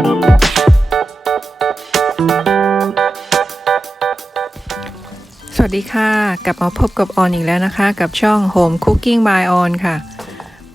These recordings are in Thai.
สวัสดีค่ะ กลับมาพบกับออนอีกแล้วนะคะ กับช่อง Home Cooking by On ค่ะ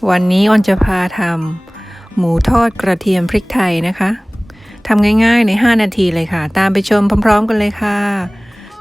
วันนี้ออนจะพาทำหมูทอดกระเทียมพริกไทยนะคะทำง่ายๆใน 5 นาทีเลยค่ะ ตามไปชมพร้อม ๆ กันเลยค่ะ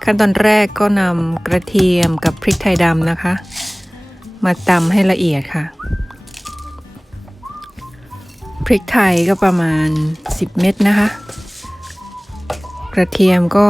ขั้นตอนแรกก็นำกระเทียมกับพริกไทยดำนะคะ มาตำให้ละเอียดค่ะ ริกไทยก็ประมาณ 10 เม็ดนะคะ กระเทียมก็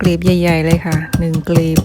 กลีบใหญ่ ๆ เลยค่ะ 1กลีบ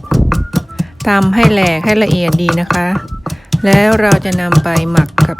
ตำให้แหลกให้ละเอียดดีนะคะ แล้วเราจะนำไปหมักกับ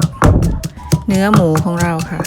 เนื้อหมูของเราค่ะ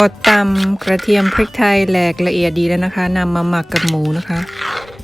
อตำกระเทียมพริกไทยแหลกละเอียดดีแล้วนะคะนำมาหมักกับหมูนะคะ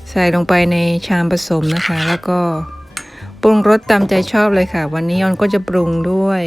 ใส่ลงไปในชามผสมนะคะ แล้วก็ปรุงรสตามใจชอบเลยค่ะ วันนี้ออนก็จะปรุงด้วย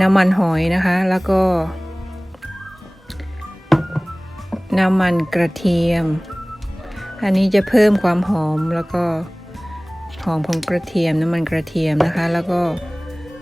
น้ำมันหอยนะคะ แล้วก็ น้ำมันกระเทียม อันนี้จะเพิ่มความหอมแล้วก็หอมของกระเทียมน้ำมันกระเทียมนะคะ แล้วก็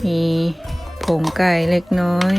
มี ผงไก่เล็กน้อย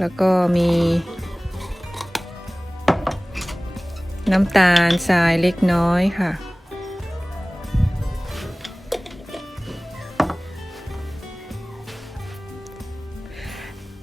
แล้วก็มี น้ำตาลทรายเล็กน้อยค่ะ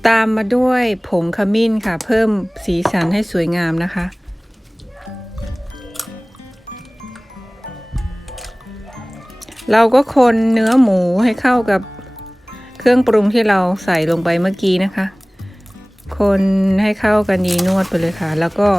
ตามมาด้วยผงขมิ้นค่ะ เพิ่มสีสันให้สวยงามนะคะ เราก็คนเนื้อหมูให้เข้ากับเครื่องปรุงที่เราใส่ลงไปเมื่อกี้นะคะ คนให้เข้ากันดีนวดไปเลยค่ะ แล้วก็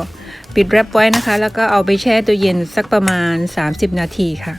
ปิดแรปไว้นะคะ แล้วก็เอาไปแช่ตู้เย็นสักประมาณ 30 นาทีค่ะ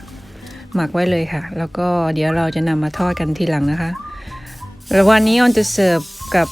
หมักไว้เลยค่ะ แล้วก็เดี๋ยวเราจะนำมาทอดกันทีหลังนะคะแล้ววันนี้ออนจะเสิร์ฟกับ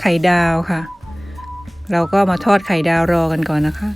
ไข่ดาวค่ะ เราก็มาทอดไข่ดาวรอกันก่อนนะคะ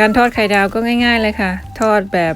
การทอดไข่ดาวก็ง่าย ๆเลยค่ะ ทอดแบบ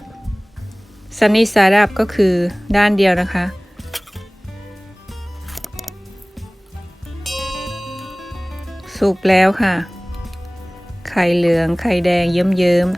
ซันนี่ซาดับก็คือด้านเดียวนะคะ สุกแล้วค่ะ ไข่เหลืองไข่แดงเยิ้ม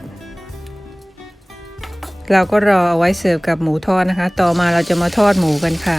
ๆ เราก็รอเอาไว้เสิร์ฟกับหมูทอดนะคะ ต่อมาเราจะมาทอดหมูกันค่ะ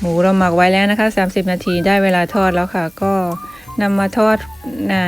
หมูเราหมักไว้แล้วนะคะ 30 นาทีได้เวลาทอดแล้วค่ะก็ นำมาทอด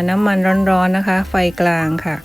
น้ำมันร้อนๆนะคะ ไฟกลางค่ะ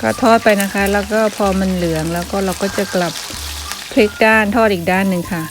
ก็ทอดไปนะคะ แล้วก็พอมันเหลืองแล้วก็เราก็จะกลับพลิกด้านทอดอีกด้านหนึ่งค่ะ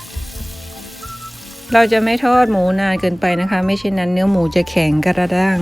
เราจะไม่ทอดหมูนานเกินไปนะคะ ไม่เช่นนั้นเนื้อหมูจะแข็งกระด้าง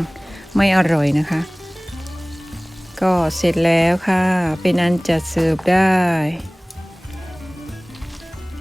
ไม่อร่อยนะคะ ก็เสร็จแล้วค่ะ เป็นอันจัดเสิร์ฟได้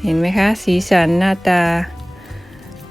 เห็นไหมคะ สีสันหน้าตา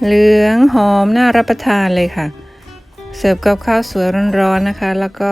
เหลืองหอมน่ารับประทานเลยค่ะ เสิร์ฟกับข้าวสวยร้อนๆนะคะ แล้วก็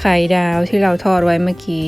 ไข่ดาวที่เราทอดไว้เมื่อกี้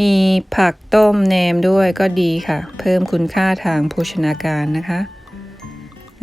มีผักต้มแหนมด้วยก็ดีค่ะ เพิ่มคุณค่าทางโภชนาการนะคะ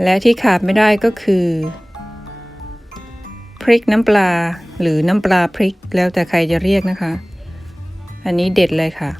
และที่ขาดไม่ได้ก็คือ พริกน้ำปลาหรือน้ำปลาพริกแล้วแต่ใครจะเรียกนะคะ อันนี้เด็ดเลยค่ะ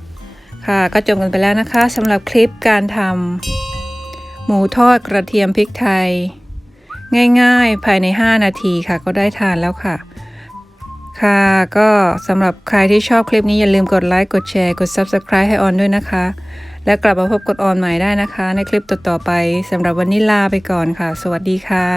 ค่ะก็จบกันไปแล้วนะคะสำหรับคลิปการทำหมูทอดกระเทียมพริกไทย ง่ายๆ ภายใน 5 นาทีค่ะ ก็ได้ทานแล้วค่ะ ค่ะก็สำหรับใครที่ชอบคลิปนี้อย่าลืมกดไลค์กดแชร์กด Subscribe ให้ออนด้วยนะคะ และกลับมาพบกับออนใหม่ได้นะคะ ในคลิปต่อๆไปสำหรับวันนี้ลาไปก่อนค่ะ สวัสดีค่ะ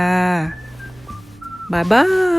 บ๊ายบาย